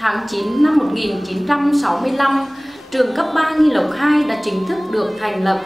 tháng 9 năm 1965, trường cấp 3 Nghi Lộc 2 đã chính thức được thành lập.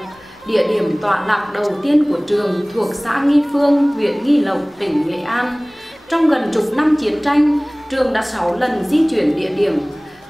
Địa điểm tọa lạc đầu tiên của trường thuộc xã Nghi Phương, huyện Nghi Lộc, tỉnh Nghệ An. Trong gần chục năm chiến tranh, trường đã 6 lần di chuyển địa điểm.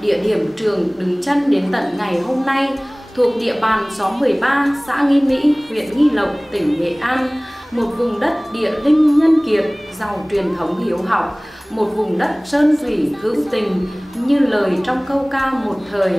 Địa điểm trường đứng chân đến tận ngày hôm nay thuộc địa bàn xóm 13, xã Nghi Mỹ, huyện Nghi Lộc, tỉnh Nghệ An, một vùng đất địa linh nhân kiệt, giàu truyền thống hiếu học, một vùng đất sơn thủy hữu tình như lời trong câu ca một thời.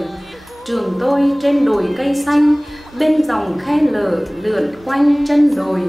Trường tôi trên đồi cây xanh, bên dòng khe lở lượn quanh chân đồi.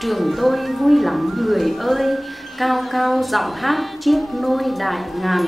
Trường tôi vui lắm người ơi, cao cao giọng hát chiếc nôi đại ngàn.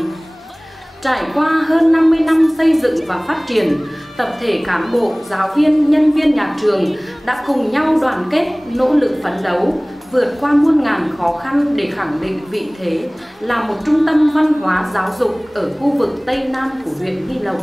Trải qua hơn 50 năm xây dựng và phát triển, tập thể cán bộ, giáo viên, nhân viên nhà trường đã cùng nhau đoàn kết, nỗ lực phấn đấu, vượt qua muôn ngàn khó khăn để khẳng định vị thế là một trung tâm văn hóa giáo dục ở khu vực Tây Nam của huyện Nghi Lộc.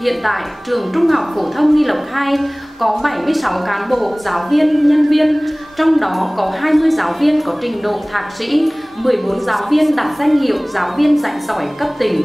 Hiện tại, trường Trung học phổ thông Nghi Lộc 2 có 76 cán bộ, giáo viên, nhân viên, trong đó có 20 giáo viên có trình độ thạc sĩ, 14 giáo viên đạt danh hiệu giáo viên dạy giỏi cấp tỉnh,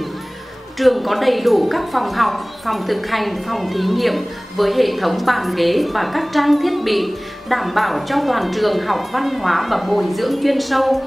Trường có đầy đủ các phòng học, phòng thực hành, phòng thí nghiệm với hệ thống bàn ghế và các trang thiết bị đảm bảo cho toàn trường học văn hóa và bồi dưỡng chuyên sâu.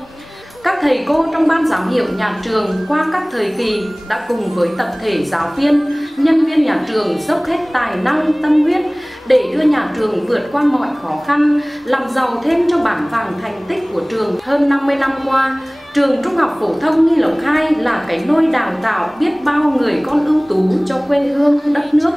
Các thầy cô trong ban giám hiệu nhà trường qua các thời kỳ đã cùng với tập thể giáo viên, nhân viên nhà trường dốc hết tài năng, tâm huyết để đưa nhà trường vượt qua mọi khó khăn, làm giàu thêm cho bảng vàng thành tích của trường hơn 50 năm qua. Trường Trung học phổ thông Nghi Lộc 2 là cái nôi đào tạo biết bao người con ưu tú cho quê hương đất nước.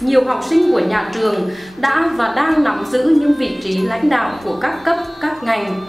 Nhiều học sinh của nhà trường đã và đang nắm giữ những vị trí lãnh đạo của các cấp, các ngành.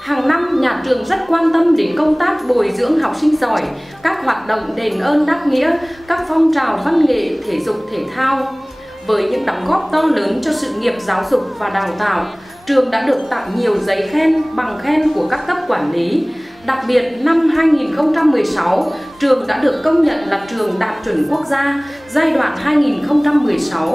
Hàng năm, nhà trường rất quan tâm đến công tác bồi dưỡng học sinh giỏi, các hoạt động đền ơn đáp nghĩa, các phong trào văn nghệ, thể dục thể thao. Với những đóng góp to lớn cho sự nghiệp giáo dục và đào tạo, trường đã được tặng nhiều giấy khen, bằng khen của các cấp quản lý, Đặc biệt năm 2016, trường đã được công nhận là trường đạt chuẩn quốc gia giai đoạn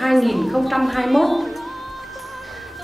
2016-2021.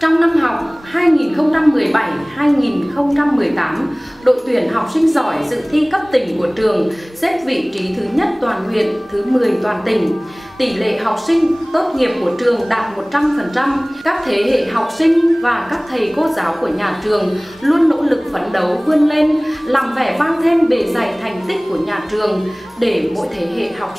Trong năm học 2017-2018, đội tuyển học sinh giỏi dự thi cấp tỉnh của trường xếp vị trí thứ nhất toàn huyện, thứ 10 toàn tỉnh. Tỷ lệ học sinh tốt nghiệp của trường đạt 100%. Các thế hệ học sinh và các thầy cô giáo của nhà trường luôn nỗ lực phấn đấu vươn lên, làm vẻ vang thêm bề dày thành tích của nhà trường để mỗi thế hệ học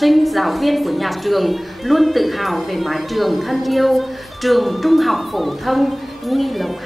sinh, giáo viên của nhà trường luôn tự hào về mái trường thân yêu, trường Trung học phổ thông Nghi Lộc